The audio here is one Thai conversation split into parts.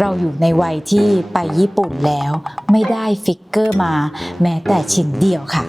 เราอยู่ในวัยที่ไปญี่ปุ่นแล้ว ไม่ได้ฟิกเกอร์มา แม้แต่ชิ้นเดียวค่ะ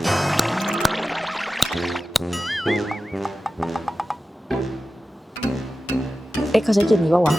เอ๊ะเขาใช้กลิ่นนี้ป่าวะ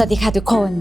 สวัสดีค่ะทุกคน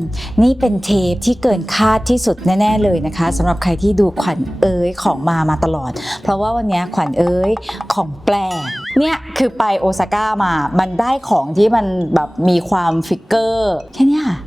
นี่เป็นเทปที่เกินคาดที่สุดแน่ ๆ เลยนะคะสำหรับใครที่ดูขวัญเอ้ยของมามาตลอด เพราะว่าวันนี้ขวัญเอ้ยของแปลกเนี่ยคือไปโอซาก้ามา มันได้ของที่มันแบบมีความฟิกเกอร์แค่นี้ค่ะ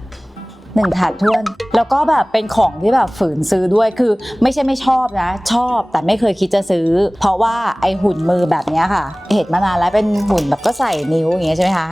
หนึ่งถาดท้วน แล้วก็แบบเป็นของที่แบบฝืนซื้อด้วยคือไม่ใช่ไม่ชอบนะ ชอบแต่ไม่เคยคิดจะซื้อ เพราะว่าไอหุ่นมือแบบนี้ค่ะ เห็นมานานแล้วเป็นหุ่นแบบก็ใส่นิ้วอย่างเงี้ยใช่ไหมคะ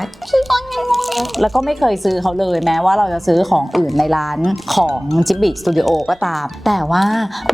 แล้วก็ไม่เคยซื้อเขาเลยแม้ว่าเราจะซื้อของอื่นในร้านของจิบบิสตูดิโอก็ตาม แต่ว่า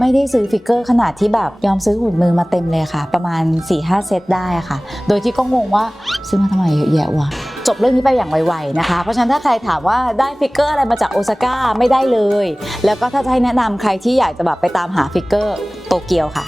ไม่ได้ซื้อฟิกเกอร์ขนาดที่แบบยอมซื้อหุ่นมือมาเต็มเลยค่ะ ประมาณ4-5เซตได้ค่ะ โดยที่ก็งงว่าซื้อมาทำไมเยอะแยะวะจบเรื่องนี้ไปอย่างไวๆนะคะ เพราะฉะนั้นถ้าใครถามว่าได้ฟิกเกอร์อะไรมาจากโอซาก้าไม่ได้เลย แล้วก็ถ้าจะให้แนะนำใครที่อยากจะแบบไปตามหาฟิกเกอร์โตเกียวค่ะ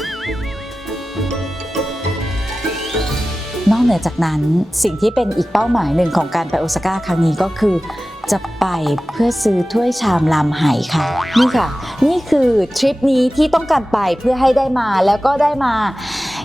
นอกเหนือจากนั้นสิ่งที่เป็นอีกเป้าหมายหนึ่งของการไปโอซาก้าครั้งนี้ก็คือ จะไปเพื่อซื้อถ้วยชามลำไหค่ะนี่ค่ะ นี่คือทริปนี้ที่ต้องการไปเพื่อให้ได้มาแล้วก็ได้มา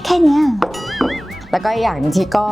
แค่เนี้ยแล้วก็อย่างที่ก็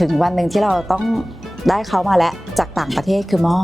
ถึงวันหนึ่งที่เราต้องได้เขามาแล้วจากต่างประเทศคือหม้อ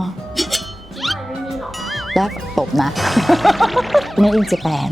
และตบนะเมอินเจแปน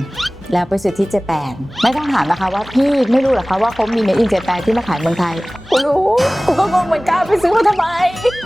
แล้วไปซื้อที่เจแปนไม่ต้องถามนะคะว่าพี่ไม่รู้เหรอคะว่าเขามีเมอินเจแปนที่มาขายเมืองไทยกูรู้กูก็งงเหมือนกันไปซื้อมาทำไม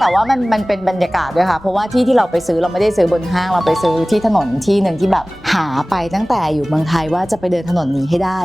แต่ว่ามันมันเป็นบรรยากาศด้วยค่ะ เพราะว่าที่ที่เราไปซื้อเราไม่ได้ซื้อบนห้างเราไปซื้อที่ถนนที่หนึ่งที่แบบหาไปตั้งแต่อยู่เมืองไทยว่าจะไปเดินถนนนี้ให้ได้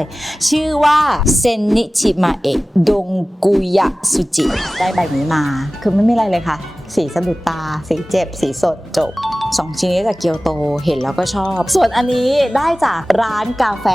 ชื่อว่าเซนนิชิมาเอะดงกุยะสุจิได้ใบนี้มา คือไม่มีอะไรเลยค่ะ สีสะดุดตา สีเจ็บ สีสดจบ สองชิ้นนี้จากเกียวโตเห็นแล้วก็ชอบ ส่วนอันนี้ได้จากร้านกาแฟ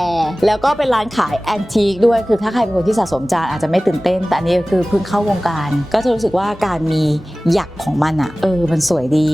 แล้วก็เป็นร้านขายแอนทีคด้วยคือถ้าใครเป็นคนที่สะสมจานอาจจะไม่ตื่นเต้น แต่อันนี้คือเพิ่งเข้าวงการ ก็จะรู้สึกว่าการมีหยักของมันอะเออมันสวยดี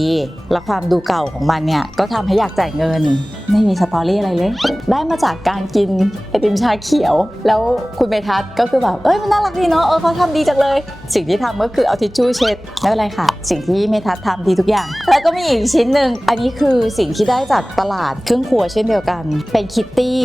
และความดูเก่าของมันเนี่ยก็ทำให้อยากจ่ายเงิน ไม่มีสตอรี่อะไรเลย ได้มาจากการกินไอติมชาเขียว แล้วคุณเมทัศก็คือแบบ เอ้ยมันน่ารักดีเนาะเออเขาทำดีจังเลย สิ่งที่ทำก็คือเอาทิชชู่เช็ดไม่เป็นไรค่ะ สิ่งที่เมทัศน์ทำดีทุกอย่าง แล้วก็มีอีกชิ้นหนึ่งอันนี้คือสิ่งที่ได้จากตลาดเครื่องครัวเช่นเดียวกัน เป็นคิตตี้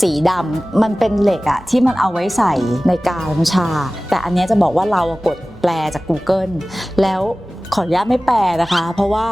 สีดำมันเป็นเหล็กอะที่มันเอาไว้ใส่ในกาน้ำชา แต่อันนี้จะบอกว่าเรากดแปลจาก Google แล้ว ขออนุญาตไม่แปลนะคะ เพราะว่า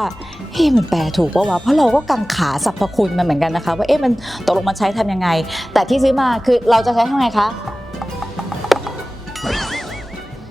เฮ้ยมันแปลถูกปะวะเพราะเราก็กังขาสรรพคุณมันเหมือนกันนะคะ ว่าเอ๊ะมันตกลงมันใช้ทำยังไง แต่ที่ซื้อมาคือเราจะใช้ทำไงคะ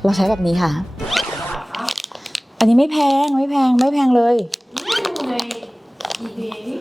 เราใช้แบบนี้ค่ะ อันนี้ไม่แพงไม่แพงไม่แพงเลยใน eBay นี่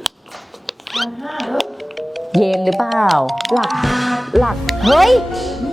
พันห้าแล้วเยนหรือเปล่า หลักหลักเฮ้ย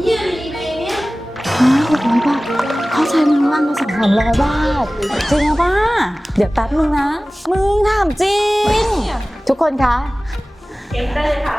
เนี่ยใน eBay เนี่ยห้าหกร้อยบาทเข้าใจมึงว่างมาสองสามร้อยบาท จริงหรือเปล่าเดี๋ยวแป๊บนึงนะ มึงถามจริง ทุกคนคะเก็บได้เลยค่ะ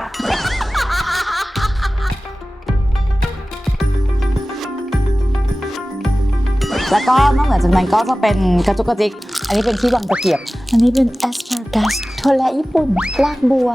แล้วก็นอกเหนือจากนั้นก็จะเป็นกระจุกกระจิก อันนี้เป็นที่วางตะเกียบ อันนี้เป็นแอสพารากัสถั่วและญี่ปุ่นรากบัว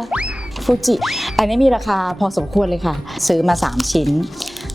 ฟูจิ อันนี้มีราคาพอสมควรเลยค่ะ ซื้อมา 3 ชิ้น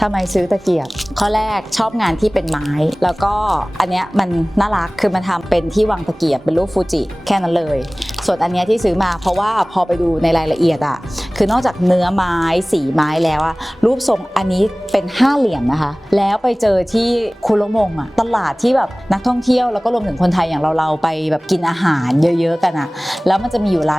ทำไมซื้อตะเกียบ ข้อแรกชอบงานที่เป็นไม้ แล้วก็อันเนี้ยมันน่ารักคือมันทำเป็นที่วางตะเกียบเป็นรูปฟูจิแค่นั้นเลย ส่วนอันเนี้ยที่ซื้อมาเพราะว่าพอไปดูในรายละเอียดอะคือนอกจากเนื้อไม้สีไม้แล้วอะรูปทรงอันนี้เป็นห้าเหลี่ยมนะคะ แล้วไปเจอที่คุโรมงอะตลาดที่แบบนักท่องเที่ยวแล้วก็รวมถึงคนไทยอย่างเราเราไปแบบกินอาหารเยอะๆกันอะแล้วมันจะมีอยู่ร้า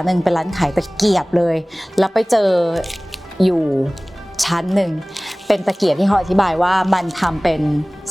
นหนึ่งเป็นร้านขายตะเกียบเลย แล้วไปเจออยู่ชั้นหนึ่ง เป็นตะเกียบที่เขาอธิบายว่ามันทำเป็น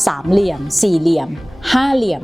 สามเหลี่ยม สี่เหลี่ยม ห้าเหลี่ยม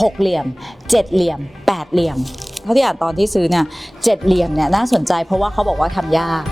หกเหลี่ยม เจ็ดเหลี่ยม แปดเหลี่ยม เท่าที่อ่านตอนที่ซื้อเนี่ยเจ็ดเหลี่ยมเนี่ยน่าสนใจเพราะว่าเขาบอกว่าทำยาก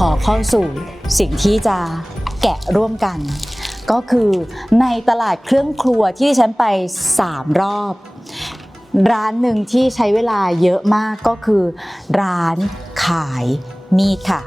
ขอเข้าสู่สิ่งที่จะแกะร่วมกัน ก็คือในตลาดเครื่องครัวที่ฉันไป 3 รอบร้านหนึ่งที่ใช้เวลาเยอะมากก็คือ ร้านขาย มีดค่ะ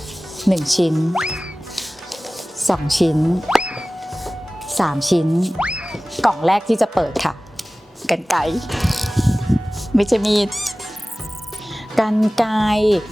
1 ชิ้น 2 ชิ้น 3 ชิ้น กล่องแรกที่จะเปิดค่ะ กันไกไม่ใช่มีดกันไก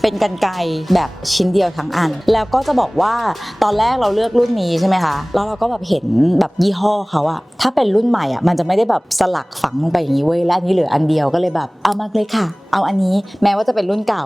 เป็นกันไกแบบชิ้นเดียวทั้งอัน แล้วก็จะบอกว่าตอนแรกเราเลือกรุ่นนี้ใช่ไหมคะแล้วเราก็แบบเห็นแบบยี่ห้อเขาอะถ้าเป็นรุ่นใหม่อะมันจะไม่ได้แบบสลักฝังลงไปอย่างนี้เว้ยและอันนี้เหลืออันเดียวก็เลยแบบเอามากเลยค่ะ เอาอันนี้แม้ว่าจะเป็นรุ่นเก่า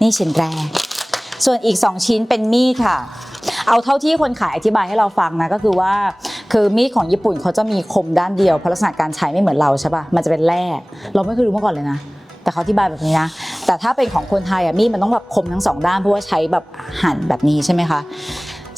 นี่ชิ้นแรก ส่วนอีก 2 ชิ้นเป็นมีดค่ะ เอาเท่าที่คนขายอธิบายให้เราฟังนะก็คือว่า คือมีดของญี่ปุ่นเขาจะมีคมด้านเดียวเพราะลักษณะการใช้ไม่เหมือนเราใช่ปะมันจะเป็นแร่เราไม่เคยรู้มาก่อนเลยนะแต่เขาอธิบายแบบนี้นะ แต่ถ้าเป็นของคนไทยอะมีดมันต้องแบบคมทั้งสองด้านเพราะว่าใช้แบบหั่นแบบนี้ใช่ไหมคะ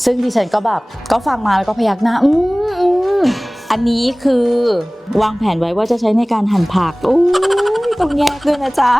ซึ่งดิฉันก็แบบก็ฟังมาแล้วก็พยักหน้า อืมอืมอันนี้คือวางแผนไว้ว่าจะใช้ในการหั่นผักอู้ ต้องแยกด้วยนะจ๊ะ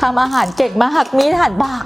ทำอาหารเก่งมากมีดหั่นผัก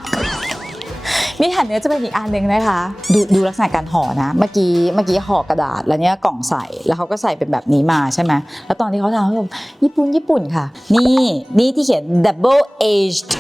มีหั่นเนื้อจะเป็นอีกอันหนึ่งนะคะ ดูดูลักษณะการห่อนะ เมื่อกี้เมื่อกี้ห่อกระดาษแล้วเนี้ยกล่องใส่แล้วเขาก็ใส่เป็นแบบนี้มาใช่ไหมแล้วตอนที่เขาทำเขาบอกญี่ปุ่นญี่ปุ่นค่ะ นี่นี่ที่เขียน double edged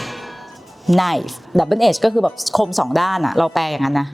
knife double edge ก็คือแบบคมสองด้านอะเราแปลอย่างนั้นนะ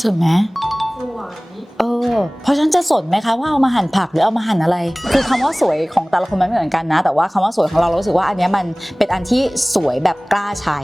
สวยไหม วยเออ เพราะฉะนันจะสนไหมคะว่าเอามาหั่นผักหรือเอามาหั่นอะไร คือคำว่าสวยของแต่ละคนมันไม่เหมือนกันนะ แต่ว่าคำว่าสวยของเราเรารู้สึกว่าอันเนี้ยมันเป็นอันที่สวยแบบกล้าใช้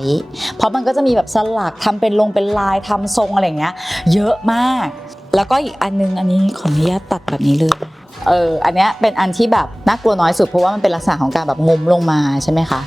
เพราะมันก็จะมีแบบสลักทำเป็นลงเป็นลายทำทรงอะไรอย่างเงี้ย เยอะมาก แล้วก็อีกอันนึงอันนี้ขออนุญาตตัดแบบนี้เลย เออ อันเนี้ยเป็นอันที่แบบน่ากลัวน้อยสุดเพราะว่ามันเป็นลักษณะของการแบบงมลงมาใช่ไหมคะ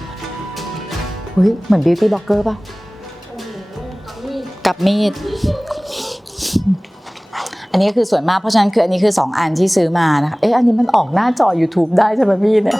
เฮ้ยเหมือนบิวตี้บล็อกเกอร์ป่ะ โอ้โหกับมีด กับมีด อันนี้คือส่วนมากเพราะฉะนั้นคืออันนี้คือ 2 อันที่ซื้อมานะคะเอ๊ะอันนี้มันออกหน้าจอ YouTube ได้ใช่ไหมมีดเนี่ย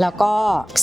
แล้วก็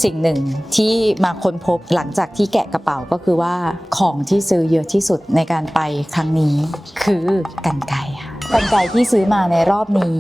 สิ่งหนึ่งที่มาค้นพบหลังจากที่แกะกระเป๋าก็คือว่าของที่ซื้อเยอะที่สุดในการไปครั้งนี้ คือกันไกรค่ะกันไกรที่ซื้อมาในรอบนี้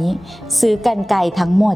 ซื้อกันไกรทั้งหมด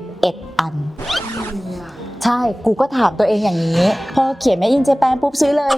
11 อัน ใช่ กูก็ถามตัวเองอย่างนี้ พอเขียนไม่อินเจแปนปุ๊บซื้อเลย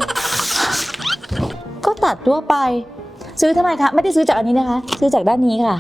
ก็ตัดทั่วไป ซื้อทำไมคะ ไม่ได้ซื้อจากอันนี้นะคะ ซื้อจากด้านนี้ค่ะ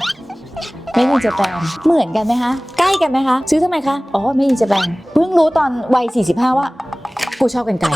ไม่อินเจแปนเหมือนกันไหมคะ ใกล้กันไหมคะ ซื้อทำไมคะ อ๋อ ไม่อินเจแปนเพิ่งรู้ตอนวัย 45 ว่า กูชอบกันไกล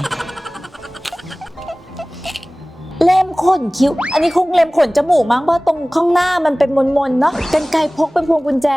เล็มขนคิ้ว อันนี้คงเล็มขนจมูกมั้ง เพราะตรงข้างหน้ามันเป็นมนๆเนาะกันไกลพกเป็นพวงกุญแจ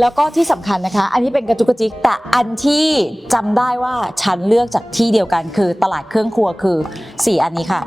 แล้วก็ที่สำคัญนะคะ อันนี้เป็นกระจุกกระจิก แต่อันที่จำได้ว่าฉันเลือกจากที่เดียวกันคือตลาดเครื่องครัวคือ 4 อันนี้ค่ะ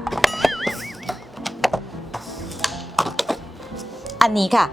อันนี้ค่ะ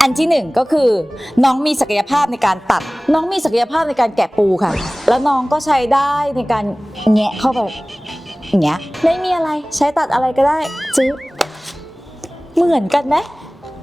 อันที่หนึ่งก็คือ น้องมีศักยภาพในการตัด น้องมีศักยภาพในการแกะปูค่ะ แล้วน้องก็ใช้ได้ในการแงะเข้าไปอย่างเงี้ยไม่มีอะไรใช้ตัดอะไรก็ได้ซื้อเหมือนกันไหม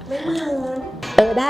ไม่เหมือนเออได้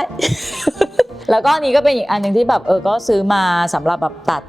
แล้วก็อันนี้ก็เป็นอีกอันหนึ่งที่แบบเออก็ซื้อมาสำหรับแบบตัด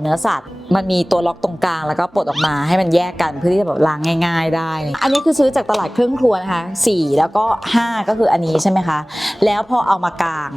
เนื้อสัตว์ มันมีตัวล็อกตรงกลางแล้วก็ปลดออกมาให้มันแยกกันเพื่อที่จะแบบล้างง่าย ๆ ได้ อันนี้คือซื้อจากตลาดเครื่องครัวนะคะ4แล้วก็ 5 ก็คืออันนี้ใช่ไหมคะ แล้วพอเอามากาง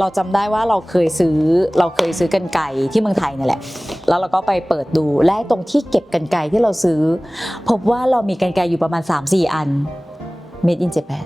เราจำได้ว่าเราเคยซื้อเราเคยซื้อกันไก่ที่เมืองไทยนี่แหละ แล้วเราก็ไปเปิดดูและตรงที่เก็บกันไก่ที่เราซื้อ พบว่าเรามีกันไก่อยู่ประมาณ 3-4 อัน made in Japan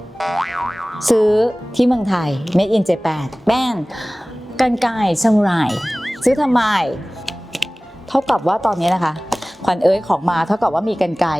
ซื้อที่เมืองไทย made in Japan แป้นกันไก่ซามูไรซื้อทำไม เท่ากับว่าตอนนี้นะคะ ขวัญเอ้ยของมาเท่ากับว่ามีกันไก่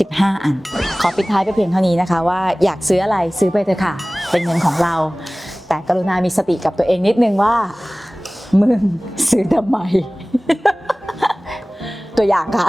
15 อัน ขอปิดท้ายไปเพียงเท่านี้นะคะ ว่าอยากซื้ออะไรซื้อไปเถอะค่ะ เป็นเงินของเรา แต่กรุณามีสติกับตัวเองนิดนึงว่า มึงซื้อทำไม ตัวอย่างค่ะ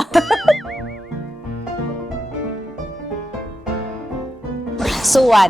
ส่วน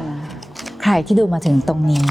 ใครที่ดูมาถึงตรงนี้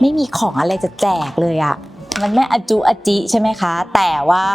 ไม่มีของอะไรจะแจกเลยอะมันไม่อจุอจิใช่ไหมคะ แต่ว่า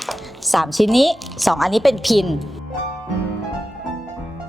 3 ชิ้นนี้ 2 อันนี้เป็นพิน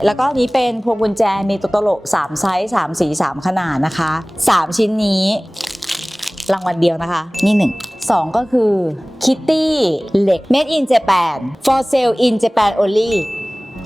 แล้วก็นี้เป็นพวงกุญแจมีโตโตโร3ไซส์3 สี 3 ขนาดนะคะ 3 ชิ้นนี้รางวัลเดียวนะคะ นี่1 2ก็คือคิตตี้เหล็ก made in Japan for sale in Japan only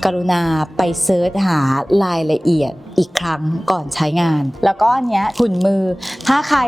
กรุณาไปเซิร์ชหารายละเอียดอีกครั้งก่อนใช้งาน แล้วก็อันเนี้ยหุ่นมือ ถ้าใคร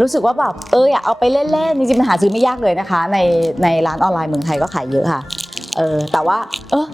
รู้สึกว่าแบบเอออยากเอาไปเล่นๆจริงๆมันหาซื้อไม่ยากเลยนะคะ ในในร้านออนไลน์เมืองไทยก็ขายเยอะค่ะเออแต่ว่าเออ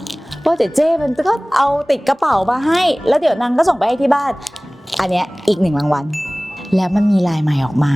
ว่าแต่เจ้มันก็เอาติดกระเป๋ามาให้ แล้วเดี๋ยวนางก็ส่งไปให้ที่บ้าน อันเนี้ยอีกหนึ่งรางวัลแล้วมันมีลายใหม่ออกมา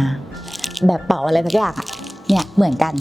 แบบเป๋าอะไรสักอย่างอะเนี่ยเหมือนกัน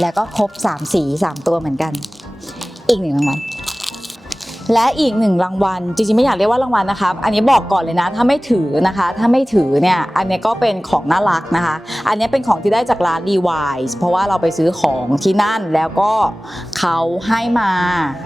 แล้วก็ครบ 3 สี 3 ตัวเหมือนกัน อีกหนึ่งรางวัล และอีกหนึ่งรางวัลจริงๆไม่อยากเรียกว่ารางวัลนะครับอันนี้บอกก่อนเลยนะถ้าไม่ถือนะคะ ถ้าไม่ถือเนี่ยอันนี้ก็เป็นของน่ารักนะคะ อันนี้เป็นของที่ได้จากร้าน Levi's เพราะว่าเราไปซื้อของที่นั่นแล้วก็เขาให้มา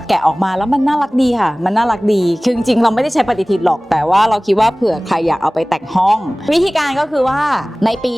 แกะออกมาแล้วมันน่ารักดีค่ะ มันน่ารักดีคือจริงๆเราไม่ได้ใช้ปฏิทินหรอกแต่ว่าเราคิดว่าเผื่อใครอยากเอาไปแต่งห้อง วิธีการก็คือว่าในปี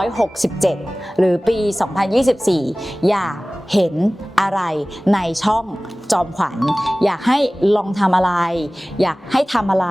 2567 หรือปี 2024 อยาก เห็นอะไรในช่องจอมขวัญ อยากให้ลองทำอะไร อยากให้ทำอะไร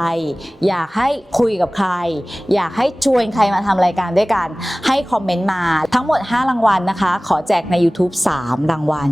อยากให้คุยกับใคร อยากให้ชวนใครมาทำรายการด้วยกัน ให้คอมเมนต์มาทั้งหมด 5 รางวัลนะคะ ขอแจกใน YouTube 3 รางวัล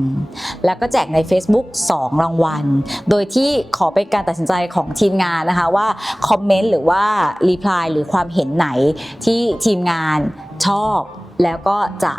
แล้วก็แจกใน Facebook 2 รางวัล โดยที่ขอเป็นการตัดสินใจของทีมงานนะคะว่าคอมเมนต์หรือว่ารีプライหรือความเห็นไหนที่ทีมงานชอบ แล้วก็จะ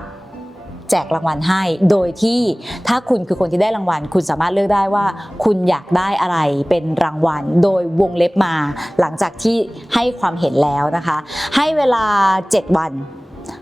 แจกรางวัลให้ โดยที่ถ้าคุณคือคนที่ได้รางวัล คุณสามารถเลือกได้ว่าคุณอยากได้อะไรเป็นรางวัล โดยวงเล็บมาหลังจากที่ให้ความเห็นแล้วนะคะ ให้เวลา 7 วัน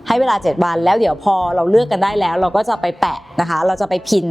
ให้เวลา 7 วันแล้วเดี๋ยวพอเราเลือกกันได้แล้ว เราก็จะไปแปะนะคะ เราจะไปพิน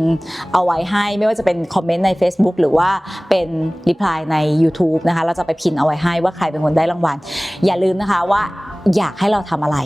เอาไว้ให้ไม่ว่าจะเป็นคอมเมนต์ใน Facebook หรือว่าเป็นรีプライใน YouTube นะคะ เราจะไปพินเอาไว้ให้ว่าใครเป็นคนได้รางวัล อย่าลืมนะคะว่าอยากให้เราทำอะไร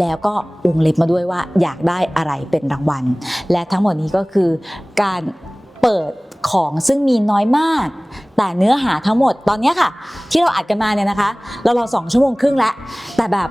แล้วก็วงเล็บมาด้วยว่าอยากได้อะไรเป็นรางวัล และทั้งหมดนี้ก็คือการเปิดของซึ่งมีน้อยมาก แต่เนื้อหาทั้งหมดตอนนี้ค่ะ ที่เราอัดกันมาเนี่ยนะคะ เรารอสองชั่วโมงครึ่งแล้ว แต่แบบ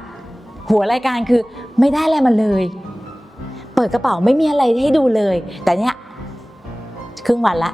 หัวรายการคือไม่ได้อะไรมาเลย เปิดกระเป๋าไม่มีอะไรให้ดูเลย แต่เนี้ยครึ่งวันละ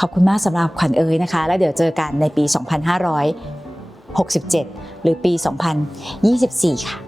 ขอบคุณมากสำหรับขวัญเอ๋ยนะคะ แล้วเดี๋ยวเจอกันในปี 2567 หรือปี 2024 ค่ะ